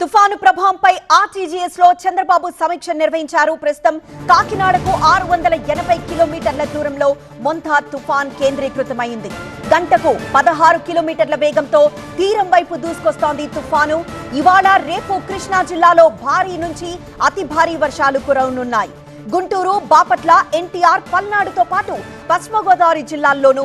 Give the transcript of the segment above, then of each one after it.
తుఫాను ప్రభావంపై ఆర్టీజీఎస్లో చంద్రబాబు సమీక్ష నిర్వహించారు. ప్రస్తుతం కాకినాడకు ఆరు వందల ఎనభై కిలోమీటర్ల దూరంలో మొంతా తుఫాన్ కేంద్రీకృతమైంది. గంటకు పదహారు కిలోమీటర్ల వేగంతో తీరం వైపు దూసుకొస్తోంది తుఫాను. ఇవాళ రేపు కృష్ణా జిల్లాలో భారీ నుంచి అతి భారీ వర్షాలు కురవనున్నాయి. గుంటూరు బాపట్ల ఎన్టీఆర్ పల్నాడుతో పాటు పశ్చిమ గోదావరి జిల్లాల్లోనూ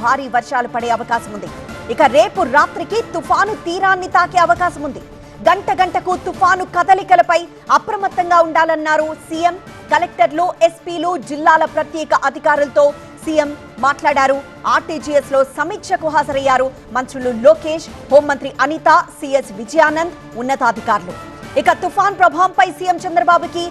భారీ వర్షాలు పడే అవకాశం ఉంది ఇక రేపు రాత్రికి తుఫాను తీరాన్ని తాకే అవకాశం ఉంది గంట గంటకు తుఫాను కదలికలపై అప్రమత్తంగా ఉండాలన్నారు సీఎం. కలెక్టర్లు ఎస్పీలు జిల్లాల ప్రత్యేక అధికారులతో సీఎం మాట్లాడారు. ఆర్టీజీఎస్లో సమీక్షకు హాజరయ్యారు మంత్రులు లోకేష్ హోంమంత్రి అనిత సిఎస్ విజయానంద్ ఉన్నతాధికారులు. ఇక తుఫాన్ ప్రభావంపై సీఎం చంద్రబాబుకి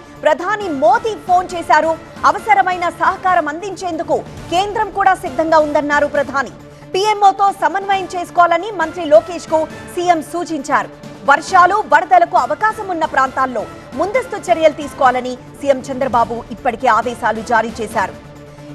ప్రధాని మోదీ ఫోన్ చేశారు. అవసరమైన సహకారం అందించేందుకు కేంద్రం కూడా సిద్ధంగా ఉందన్నారు ప్రధాని. పీఎంఓతో సమన్వయం చేసుకోవాలని మంత్రి లోకేష్కు సీఎం సూచించారు. వర్షాలు వరదలకు అవకాశం ఉన్న ప్రాంతాల్లో ముందస్తు చర్యలు తీసుకోవాలని సీఎం చంద్రబాబు ఇప్పటికే ఆదేశాలు జారీ చేశారు.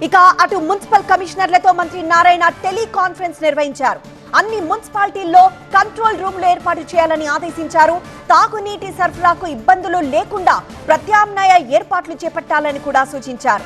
ఇక అటు మున్సిపల్ కమిషనర్లతో మంత్రి నారాయణ టెలికాన్ఫరెన్స్ నిర్వహించారు. అన్ని మున్సిపాలిటీల్లో కంట్రోల్ రూమ్లు ఏర్పాటు చేయాలని ఆదేశించారు. తాగునీటి సరఫరాకు ఇబ్బందులు లేకుండా ప్రత్యామ్నాయ ఏర్పాట్లు చేపట్టాలని కూడా సూచించారు.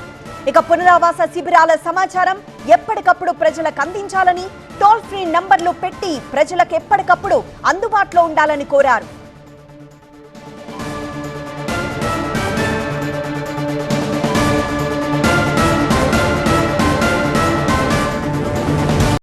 ఇక పునరావాస శిబిరాల సమాచారం ఎప్పటికప్పుడు ప్రజలకు అందించాలని టోల్ ఫ్రీ నంబర్లు పెట్టి ప్రజలకు ఎప్పటికప్పుడు అందుబాటులో ఉండాలని కోరారు.